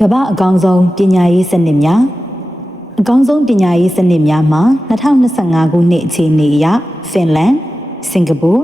ကမ္ဘာအကောင်းဆုံးပညာရေးစနစ်များအကောင်းဆုံးပညာရေးစနစ်များမှာ2025ခုနှစ်အခြေအနေအရဖင်လန်၊စင်ကာပူ၊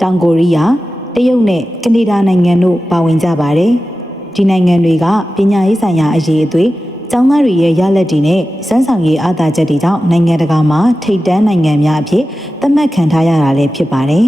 တောင်ကိုရီးယား၊တရုတ်နဲ့ကနေဒါနိုင်ငံတို့ပါဝင်ကြပါတယ်။ဒီနိုင်ငံတွေကပညာရေးဆိုင်ရာအရေးအသွေးကျောင်းသားတွေရဲ့ရလက်တွေနဲ့စမ်းဆောင်ရေးအားသာချက်တွေကြောင့်နိုင်ငံတကာမှာထိပ်တန်းနိုင်ငံများအဖြစ်သတ်မှတ်ခံထားရတာလည်းဖြစ်ပါတယ်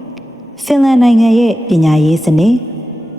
။ဖင်လန်နိုင်ငံရဲ့ပညာရေးစနစ်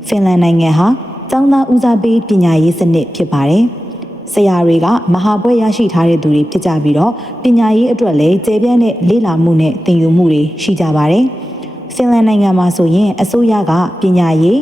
ဖင်လန်နိုင်ငံဟာ ကျောင်းသားဦးစားပေးပညာရေးစနစ်ဖြစ်ပါတယ်။ဆရာတွေကမဟာဘွဲ့ရရှိထားတဲ့သူတွေဖြစ်ကြပြီးတော့ပညာရေးအတွက်လည်းကျေပြန့်တဲ့လေ့လာမှုနဲ့သင်ယူမှုတွေရှိကြပါတယ်။ဖင်လန်နိုင်ငံမှာဆိုရင်အစိုးရကပညာရေး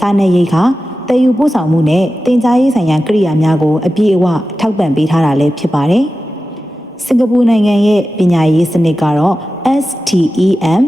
စားနယ်ရေးကတည်ယူပို့ဆောင်မှုနဲ့တင် जा ရေးဆိုင်ရာကိရိယာများကိုအပြည့်အဝထောက်ပံ့ပေးထားတာလည်းဖြစ်ပါတယ်။စင်ကာပူနိုင်ငံရဲ့ပညာရေးစနစ်ကတော့ STEM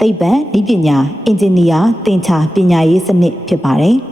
သိပ္ပံဤပညာအင်ဂျင်နီယာသင်္ချာပညာရေးစနစ်ဖြစ်ပါတယ်။၎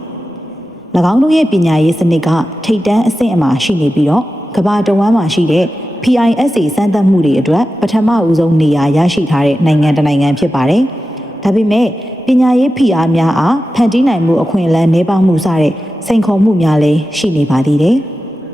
င်းတို့ရဲ့ပညာရေးစနစ်ကထိပ်တန်းအဆင့်အမှာရှိနေပြီးတော့ကမ္ဘာတဝန်းမှာရှိတဲ့ PISA စမ်းသပ်မှုတွေအတွက်ပထမဦးဆုံးနေရာရရှိထားတဲ့နိုင်ငံတစ်နိုင်ငံဖြစ်ပါတယ်။ဒါပေမဲ့ပညာရေးဖိအားများအားဖန်တီးနိုင်မှုအခွင့်အလမ်းနှဲပါမှုစတဲ့စိန်ခေါ်မှုများလည်းရှိနေပါသေးတယ်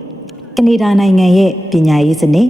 ။ကနေဒါနိုင်ငံရဲ့ပညာရေးစနစ်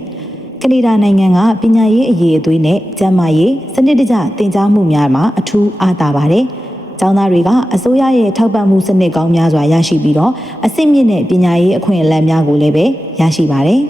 ကနေဒါနိုင်ငံကပညာရေးအရေးအသွေးနဲ့ကျန်းမာရေးစနစ်တကျသင်ကြားမှုများမှာအထူးအားသာပါတယ်။ ကျောင်းသားတွေကအစိုးရရဲ့ထောက်ပံ့မှုစနစ်ကောင်းများစွာရရှိပြီးတော့အဆင့်မြင့်တဲ့ပညာရေးအခွင့်အလမ်းများကိုလည်းပဲရရှိပါတယ်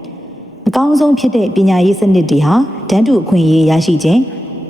။အကောင်းဆုံးဖြစ်တဲ့ပညာရေးစနစ်တွေဟာတန်းတူအခွင့်အရေးရရှိခြင်း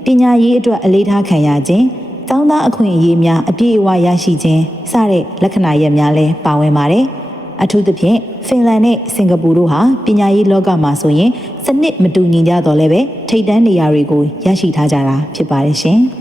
ပညာရေးအတွက်အလေးထားခံရခြင်းကျောင်းသားအခွင့်အရေးများအပြည့်အဝရရှိခြင်းစတဲ့လက္ခဏာရပ်များလည်းပါဝင်ပါတယ်။အထူးသဖြင့်ဖင်လန်နဲ့စင်ကာပူတို့ဟာပညာရေးလောကမှာဆိုရင်စနစ်မတူညီကြတော့လည်းပဲထိပ်တန်းနေရာတွေကိုရရှိထားကြတာဖြစ်ပါတယ်ရှင်။